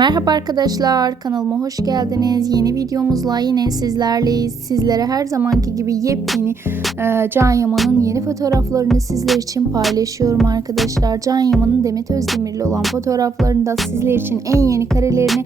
Merhaba arkadaşlar kanalıma hoş geldiniz. Yeni videomuzla yine sizlerleyiz. Sizlere her zamanki gibi yepyeni e, Can Yaman'ın yeni fotoğraflarını sizler için paylaşıyorum arkadaşlar. Can Yaman'ın Demet Özdemir'le olan fotoğraflarını da sizler için en yeni karelerini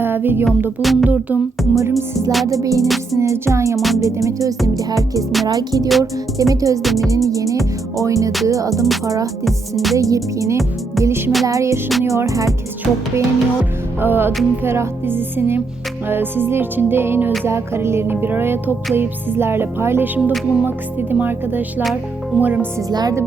e, videomda bulundurdum. Umarım sizler de beğenirsiniz. Can Yaman ve Demet Özdemir'i herkes merak ediyor. Demet Özdemir'in yeni oynadığı Adım Farah dizisinde yepyeni gelişmeler yaşanıyor. Herkes çok beğeniyor. Ee, Adım Ferah dizisini e, sizler için de en özel karelerini bir araya toplayıp sizlerle paylaşımda bulunmak istedim arkadaşlar. Umarım sizler de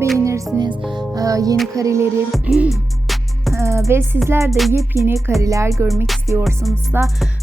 beğenirsiniz ee, yeni kareleri. Ee, ve sizler de yepyeni kareler görmek istiyorsanız da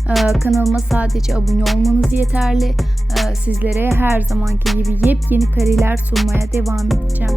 e, kanalıma sadece abone olmanız yeterli. Sizlere her zamanki gibi yepyeni kareler sunmaya devam edeceğim.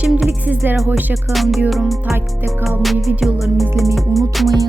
Şimdilik sizlere hoşça kalın diyorum. Takipte kalmayı, videolarımı izlemeyi unutmayın.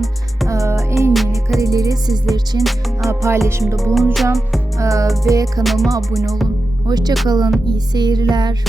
Sizler için e, paylaşımda bulunacağım. Ee, ve kanalıma abone olun. Hoşça kalın, iyi seyirler.